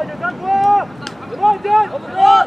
اطلع فوق اطلع اطلع اطلع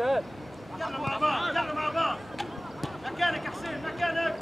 Good. يلا مع بعض يلا مع بعض. مكانك يا حسين مكانك.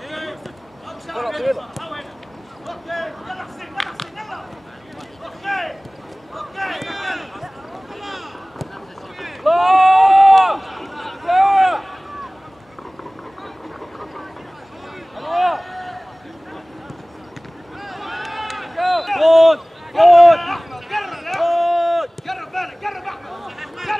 إيه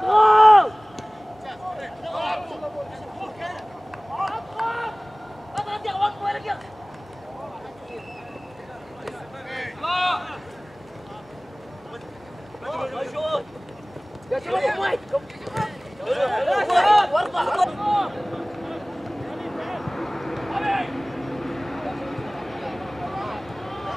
Oh!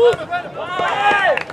Vai, vai.